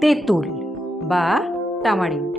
তেঁতুল বা টামারিন্ড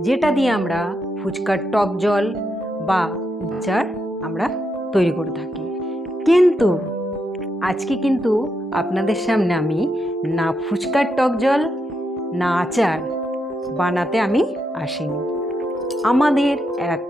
যেটা দিয়ে আমরা ফুচকার টক জল বা আচার আমরা তৈরি করে থাকি। কিন্তু আজকে কিন্তু আপনাদের সামনে আমি না ফুচকার টক জল, না আচার বানাতে আমি আসিনি। আমাদের এক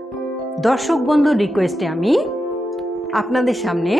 দর্শক বন্ধুর রিকোয়েস্টে আমি আপনাদের সামনে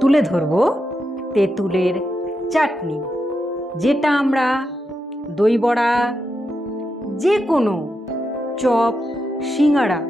তুলে ধরব তেঁতুলের চাটনি। যেটা আমরা দই বড়া যে কোনো চপ, সিঙ্গাড়া,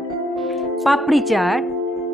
পাপড়ি চাট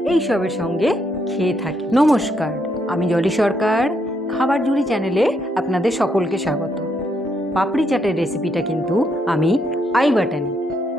এইসবের সঙ্গে খেয়ে থাকি। নমস্কার, আমি জলি সরকার, খাবার জুড়ি চ্যানেলে আপনাদের সকলকে স্বাগত। পাপড়ি চাটের রেসিপিটা কিন্তু আমি আই বাটনে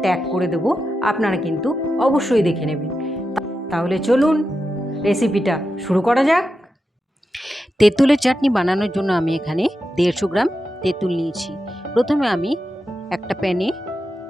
ট্যাগ করে দেব, আপনারা কিন্তু অবশ্যই দেখে নেবেন। তাহলে চলুন রেসিপিটা শুরু করা যাক। তেঁতুলের চাটনি বানানোর জন্য আমি এখানে দেড়শো গ্রাম তেঁতুল নিয়েছি। প্রথমে আমি একটা প্যানে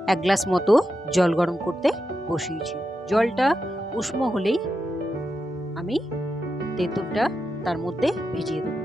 এক গ্লাস মতো জল গরম করতে বসিয়েছি। জলটা উষ্ণ হলেই আমি তেঁতুলটা তার মধ্যে ভিজিয়ে দেবো।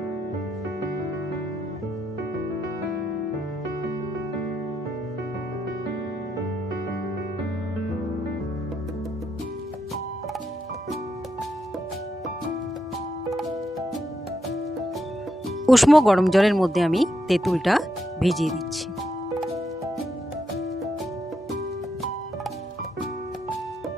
উষ্ণ গরম জলের মধ্যে আমি তেঁতুলটা ভিজিয়ে দিচ্ছি।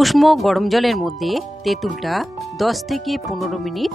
উষ্ণ গরম জলের মধ্যে তেঁতুলটা দশ থেকে পনেরো মিনিট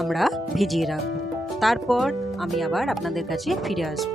আমরা ভিজিয়ে রাখব। তারপর আমি আবার আপনাদের কাছে ফিরে আসব।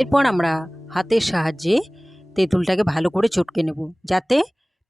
এরপর আমরা হাতের সাহায্যে তেঁতুলটাকে ভালো করে চটকে নেব, যাতে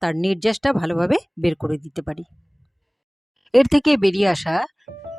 তার নির্যাসটা ভালোভাবে বের করে দিতে পারি। এর থেকে বেরিয়ে আসা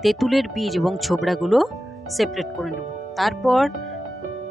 তেঁতুলের বীজ এবং ছোবড়াগুলো সেপারেট করে নেব। তারপর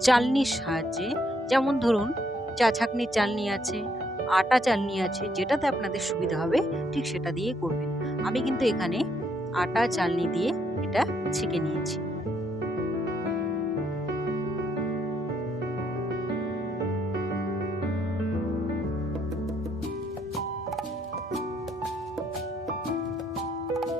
চালনির সাহায্যে, যেমন ধরুন, চা ছাঁকনির চালনি আছে, আটা চালনি আছে, যেটাতে আপনাদের সুবিধা হবে, ঠিক সেটা দিয়ে করবেন। আমি কিন্তু এখানে আটা চালনি দিয়ে এটা ছেঁকে নিয়েছি।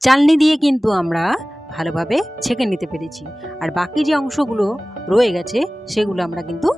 চালনি দিয়ে কিন্তু আমরা ভালোভাবে ছেঁকে নিতে পেরেছি। আর বাকি যে অংশগুলো রয়ে গেছে, সেগুলো আমরা কিন্তু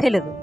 ফেলে দেব।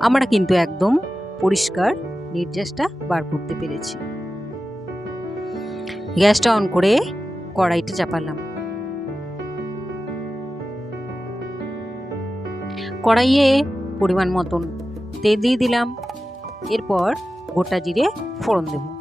আমরা কিন্তু একদম পরিষ্কার নির্যাসটা বার করতে পেরেছি। গ্যাসটা অন করে কড়াইটা চাপালাম। কড়াইয়ে পরিমাণ মতন তেল দিয়ে দিলাম। এরপর গোটা জিরে ফোড়ন দেবো।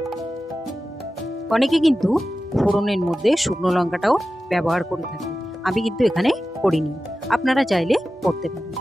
অনেকে কিন্তু ফোড়নের মধ্যে শুকনো লঙ্কাটাও ব্যবহার করে থাকে আমি কিন্তু এখানে করিনি। আপনারা চাইলে করতে পারেন।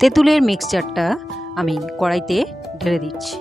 তেঁতুলের মিক্সচারটা আমি কড়াইতে ঢেলে দিচ্ছি।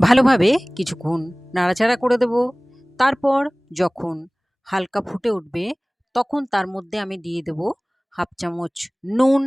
ভালোভাবে কিছুক্ষণ নাড়াচাড়া করে দেব। তারপর যখন হালকা ফুটে উঠবে, তখন তার মধ্যে আমি দিয়ে দেব হাফ চামচ নুন।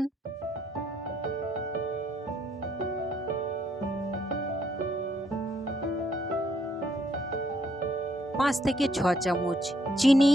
পাঁচ থেকে ছ চামচ চিনি।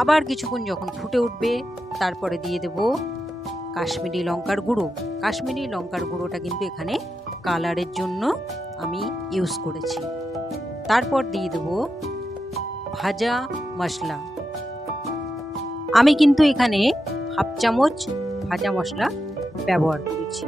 আবার কিছুক্ষণ যখন ফুটে উঠবে, তারপরে দিয়ে দেব কাশ্মীরি লঙ্কার গুঁড়ো। কাশ্মীরি লঙ্কার গুঁড়োটা কিন্তু এখানে কালারের জন্য আমি ইউজ করেছি। তারপর দিয়ে দেব ভাজা মশলা। আমি কিন্তু এখানে হাফ চামচ ভাজা মশলা ব্যবহার করেছি।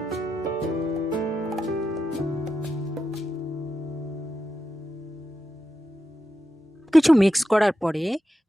কিছু মিক্স করার পরে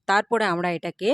তারপরে আমরা এটাকে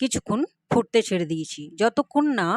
কিছুক্ষণ ফুটতে ছেড়ে দিয়েছি। যতক্ষণ না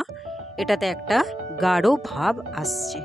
এটাতে একটা গাঢ় ভাব আসছে।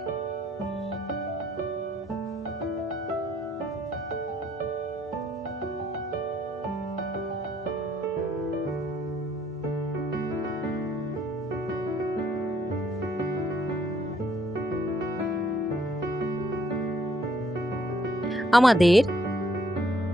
আমাদের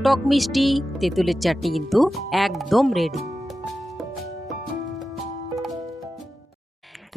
টক মিষ্টি, তেঁতুলের চাটনি কিন্তু একদম রেডি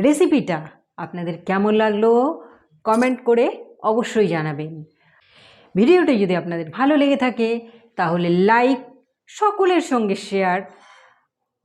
রেসিপিটা আপনাদের কেমন লাগল? কমেন্ট করে অবশ্যই জানাবেন। ভিডিওটি যদি আপনাদের ভালো লেগে থাকে, তাহলে লাইক সকলের সঙ্গে শেয়ার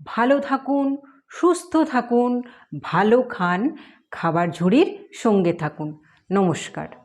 ভালো থাকুন, সুস্থ থাকুন, ভালো খান, খাবার ঝুড়ির সঙ্গে থাকুন। নমস্কার।